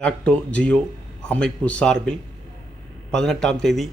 ஆக்டோ ஜியோ அமைப்பு சார்பில் பதினெட்டாம் தேதி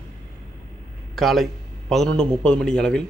காலை பதினொன்று முப்பது மணி அளவில்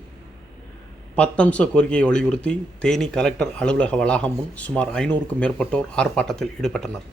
பத்தம்ச கோரிக்கையை வலியுறுத்தி தேனி கலெக்டர் அலுவலக வளாகம் முன் சுமார் ஐநூறுக்கும் மேற்பட்டோர் ஆர்ப்பாட்டத்தில் ஈடுபட்டனர்.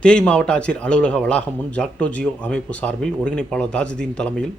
தேனி மாவட்ட ஆட்சியர் அலுவலக வளாகம் முன் ஜாக்டோ ஜியோ அமைப்பு சார்பில் ஒருங்கிணைப்பாளர் தாஜுதீன் தலைமையில்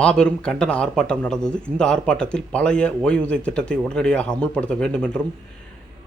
மாபெரும் கண்டன ஆர்ப்பாட்டம் நடந்தது. இந்த ஆர்ப்பாட்டத்தில் பழைய ஓய்வூதிய திட்டத்தை உடனடியாக அமுல்படுத்த வேண்டும் என்றும்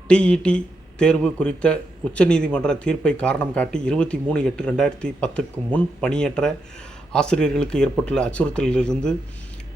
டிஇடி தேர்வு குறித்த உச்சநீதிமன்ற தீர்ப்பை காரணம் காட்டி இருபத்தி மூணு எட்டு ரெண்டாயிரத்தி பத்துக்கு முன் பணியேற்ற ஆசிரியர்களுக்கு ஏற்பட்டுள்ள அச்சுறுத்தலிலிருந்து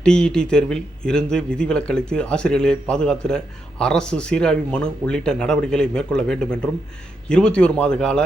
டிஇடி தேர்வில் இருந்து விதிவிலக்களித்து ஆசிரியர்களை பாதுகாத்திட அரசு சீராய்வு மனு உள்ளிட்ட நடவடிக்கைகளை மேற்கொள்ள வேண்டும் என்றும் இருபத்தி ஒரு மாத கால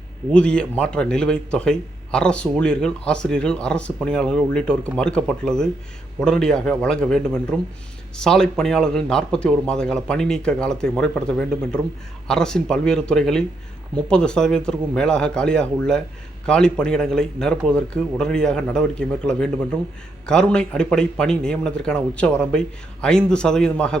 ஊதிய மாற்ற நிலுவைத் தொகை அரசு ஊழியர்கள் ஆசிரியர்கள் அரசு பணியாளர்கள் உள்ளிட்டோருக்கு மறுக்கப்பட்டுள்ளது. உடனடியாக வழங்க வேண்டும் என்றும் சாலை பணியாளர்கள் நாற்பத்தி ஒரு மாத கால பணி நீக்க காலத்தை முறைப்படுத்த வேண்டும் என்றும் அரசின் பல்வேறு துறைகளில் முப்பது சதவீதத்திற்கும் மேலாக காலியாக உள்ள காலி பணியிடங்களை நிரப்புவதற்கு உடனடியாக நடவடிக்கை மேற்கொள்ள வேண்டும் என்றும் கருணை அடிப்படை பணி நியமனத்திற்கான உச்ச வரம்பை ஐந்து சதவீதமாக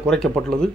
குறைக்கப்பட்டுள்ளது.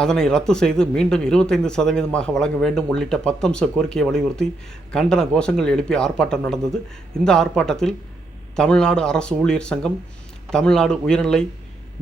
அதனை ரத்து செய்து மீண்டும் இருபத்தைந்து சதவீதமாக வழங்க வேண்டும் உள்ளிட்ட பத்தம்ச கோரிக்கையை வலியுறுத்தி கண்டன கோஷங்கள் எழுப்பி ஆர்ப்பாட்டம் நடந்தது. இந்த ஆர்ப்பாட்டத்தில் தமிழ்நாடு அரசு ஊழியர் சங்கம் தமிழ்நாடு உயர்நிலை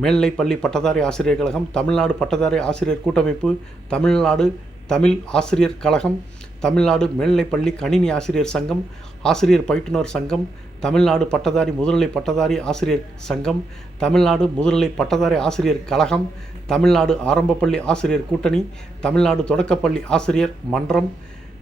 மேல்நிலைப் பள்ளி பட்டதாரி ஆசிரியர் கழகம் தமிழ்நாடு பட்டதாரி ஆசிரியர் கூட்டமைப்பு தமிழ்நாடு தமிழ் ஆசிரியர் கழகம் தமிழ்நாடு மேல்நிலைப்பள்ளி கணினி ஆசிரியர் சங்கம் ஆசிரியர் பயிற்றுனர் சங்கம் தமிழ்நாடு பட்டதாரி முதுநிலை பட்டதாரி ஆசிரியர் சங்கம் தமிழ்நாடு முதுநிலை பட்டதாரி ஆசிரியர் கழகம் தமிழ்நாடு ஆரம்பப்பள்ளி ஆசிரியர் கூட்டணி தமிழ்நாடு தொடக்கப்பள்ளி ஆசிரியர் மன்றம்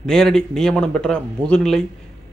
நேரடி நியமனம் பெற்ற முதுநிலை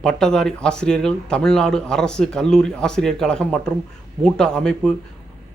பட்டதாரி ஆசிரியர்கள் தமிழ்நாடு அரசு கல்லூரி ஆசிரியர் கழகம் மற்றும் மூட்டா அமைப்பு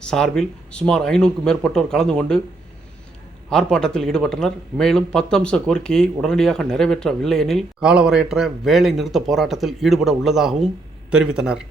சார்பில் சுமார் ஐநூறுக்கும் மேற்பட்டோர் கலந்து கொண்டு ஆர்ப்பாட்டத்தில் ஈடுபட்டனர். மேலும் பத்தம்ச கோரிக்கையை உடனடியாக நிறைவேற்றவில்லை எனில் காலவரையற்ற வேலை நிறுத்த போராட்டத்தில் ஈடுபட உள்ளதாகவும் தெரிவித்தனர்.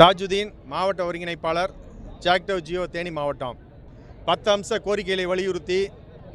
தாஜுதீன் மாவட்ட ஒருங்கிணைப்பாளர் ஜாக்டவ் ஜியோ தேனி மாவட்டம். பத்து அம்ச கோரிக்கைகளை வலியுறுத்தி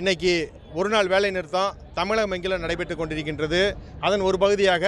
இன்னைக்கு ஒரு நாள் வேலை நிறுத்தம் தமிழகம் எங்கிலும் நடைபெற்று கொண்டிருக்கின்றது. அதன் ஒரு பகுதியாக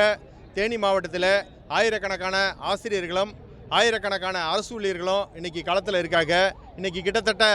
தேனி மாவட்டத்தில் ஆயிரக்கணக்கான ஆசிரியர்களும் ஆயிரக்கணக்கான அரசு ஊழியர்களும் இன்னைக்கு களத்தில் இருக்காங்க. இன்னைக்கு கிட்டத்தட்ட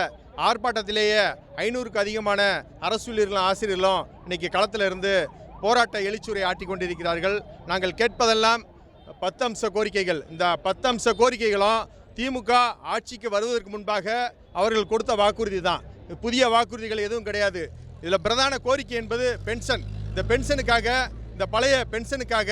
ஆர்ப்பாட்டத்திலேயே ஐநூறுக்கு அதிகமான அரசு ஊழியர்களும் ஆசிரியர்களும் இன்னைக்கு களத்தில் இருந்து போராட்ட எழுச்சுரை ஆட்டி கொண்டிருக்கிறார்கள். நாங்கள் கேட்பதெல்லாம் பத்தம்ச கோரிக்கைகள். இந்த பத்தம்ச கோரிக்கைகளும் திமுக ஆட்சிக்கு வருவதற்கு முன்பாக அவர்கள் கொடுத்த வாக்குறுதி தான். புதிய வாக்குறுதிகள் எதுவும் கிடையாது. இதில் பிரதான கோரிக்கை என்பது பென்ஷன். இந்த பென்ஷனுக்காக இந்த பழைய பென்ஷனுக்காக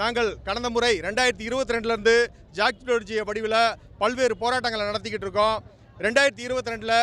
நாங்கள் கடந்த முறை ரெண்டாயிரத்தி இருபத்தி ரெண்டுலேருந்து ஜாக்டோஜிய வடிவில் பல்வேறு போராட்டங்களை நடத்திக்கிட்டு இருக்கோம். ரெண்டாயிரத்தி இருபத்தி ரெண்டில்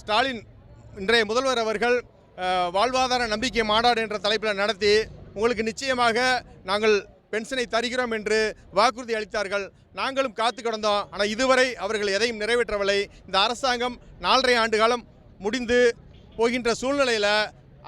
ஸ்டாலின் இன்றைய முதல்வர் அவர்கள் வாழ்வாதார நம்பிக்கை மாநாடு என்ற தலைப்பில் நடத்தி உங்களுக்கு நிச்சயமாக நாங்கள் பென்ஷனை தருகிறோம் என்று வாக்குறுதி அளித்தார்கள். நாங்களும் காத்து கிடந்தோம். ஆனால் இதுவரை அவர்கள் எதையும் நிறைவேற்றவில்லை. இந்த அரசாங்கம் நாலரை ஆண்டு காலம் முடிந்து போகின்ற சூழ்நிலையில்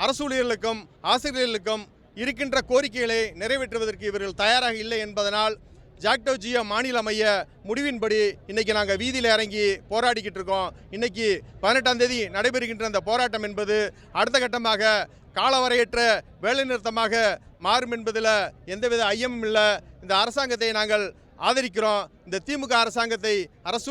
அரசு ஊழியர்களுக்கும் ஆசிரியர்களுக்கும் இருக்கின்ற கோரிக்கைகளை நிறைவேற்றுவதற்கு இவர்கள் தயாராக இல்லை என்பதனால் ஜாக்டோ ஜியோ மாநில மைய முடிவின்படி இன்னைக்கு நாங்கள் வீதியில் இறங்கி போராடிக்கிட்டு இருக்கோம். இன்னைக்கு பதினெட்டாம் தேதி நடைபெறுகின்ற அந்த போராட்டம் என்பது அடுத்த கட்டமாக காலவரையற்ற வேலைநிறுத்தமாக மாறும் என்பதில் எந்தவித ஐயமும் இல்லை. இந்த அரசாங்கத்தை நாங்கள் ஆதரிக்கிறோம். இந்த திமுக அரசாங்கத்தை அரசு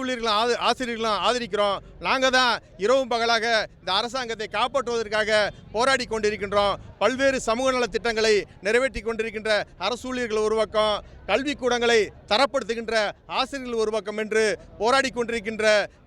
ஊழியர்களும் ஆத ஆசிரியர்களும் ஆதரிக்கிறோம். நாங்கள் தான் இரவும் பகலாக இந்த அரசாங்கத்தை காப்பாற்றுவதற்காக போராடி கொண்டிருக்கின்றோம். பல்வேறு சமூக நல திட்டங்களை நிறைவேற்றி கொண்டிருக்கின்ற அரசு ஊழியர்கள் ஒரு பக்கம் கல்விக்கூடங்களை தரப்படுத்துகின்ற ஆசிரியர்கள் ஒரு பக்கம் என்று போராடி கொண்டிருக்கின்ற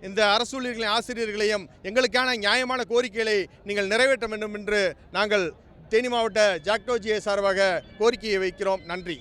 இந்த அரசு ஊழியர்களின் ஆசிரியர்களையும் எங்களுக்கான நியாயமான கோரிக்கைகளை நீங்கள் நிறைவேற்ற வேண்டும் என்று நாங்கள் தேனி மாவட்ட ஜாக்டோஜியை சார்பாக கோரிக்கையை வைக்கிறோம். நன்றி.